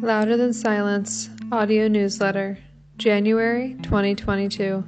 Louder Than Silence audio newsletter, January 2022.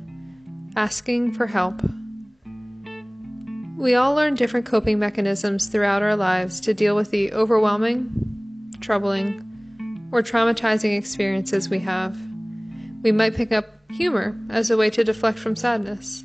Asking for help. We all learn different coping mechanisms throughout our lives to deal with the overwhelming, troubling, or traumatizing experiences we have. We might pick up humor as a way to deflect from sadness.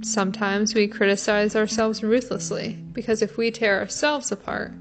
Sometimes we criticize ourselves ruthlessly because if we tear ourselves apart,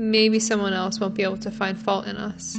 maybe someone else won't be able to find fault in us.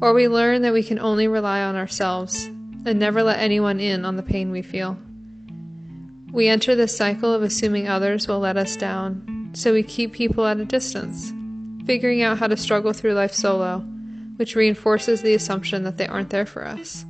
Or we learn that we can only rely on ourselves and never let anyone in on the pain we feel. We enter this cycle of assuming others will let us down, so we keep people at a distance, figuring out how to struggle through life solo, which reinforces the assumption that they aren't there for us.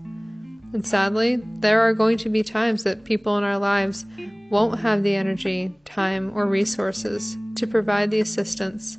And sadly, there are going to be times that people in our lives won't have the energy, time, or resources to provide the assistance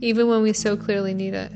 even when we so clearly need it.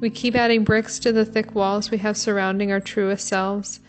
We keep adding bricks to the thick walls we have surrounding our truest selves,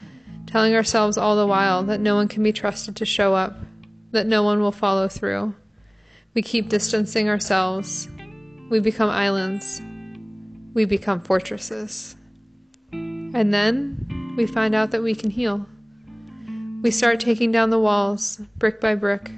telling ourselves all the while that no one can be trusted to show up, that no one will follow through. We keep distancing ourselves. We become islands. We become fortresses. And then we find out that we can heal. We start taking down the walls, brick by brick.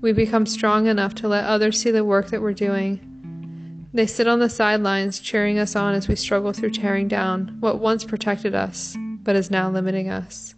We become strong enough to let others see the work that we're doing they sit on the sidelines, cheering us on as we struggle through tearing down what once protected us, but is now limiting us.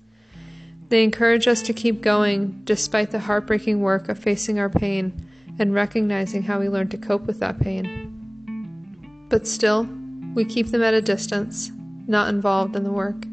They encourage us to keep going despite the heartbreaking work of facing our pain and recognizing how we learn to cope with that pain. But still, we keep them at a distance, not involved in the work.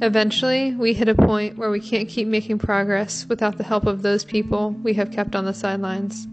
Eventually, we hit a point where we can't keep making progress without the help of those people we have kept on the sidelines.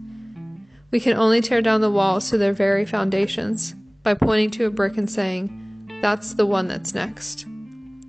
We can only tear down the walls to their very foundations by pointing to a brick and saying, That's the one that's next.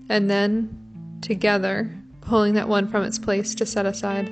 And then, together, pulling that one from its place to set aside.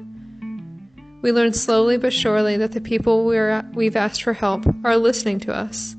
We learn slowly but surely that the people we're, we've asked for help are listening to us,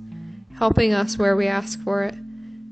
helping us where we ask for it,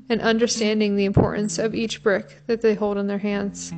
and understanding the importance of each brick that they hold in their hands.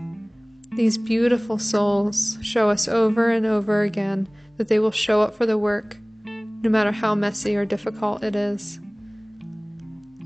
These beautiful souls show us over and over again that they will show up for the work, no matter how messy or difficult it is.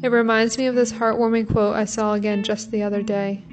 It reminds me of this heartwarming quote I saw again just the other day.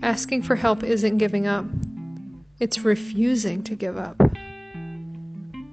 Asking for help isn't giving up, it's refusing to give up.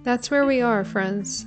That's where we are, friends.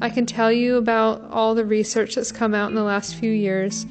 I can tell you about all the research that's come out in the last few years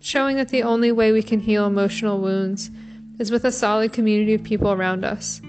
showing that the only way we can heal emotional wounds is with a solid community of people around us.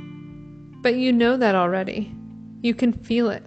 But you know that already. You can feel it.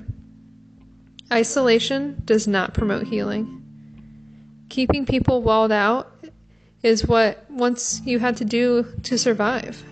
Isolation does not promote healing. Keeping people walled out is what once you had to do to survive.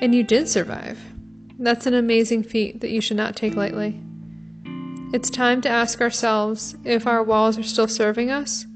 And you did survive. That's an amazing feat that you should not take lightly. It's time to ask ourselves if our walls are still serving us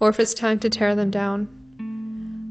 or if it's time to tear them down.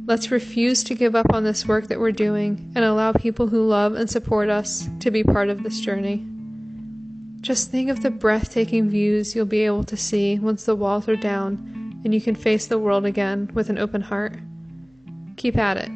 Let's refuse to give up on this work that we're doing and allow people who love and support us to be part of this journey. Just think of the breathtaking views you'll be able to see once the walls are down and you can face the world again with an open heart. Keep at it.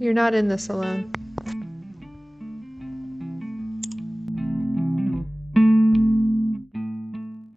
You're not in this alone.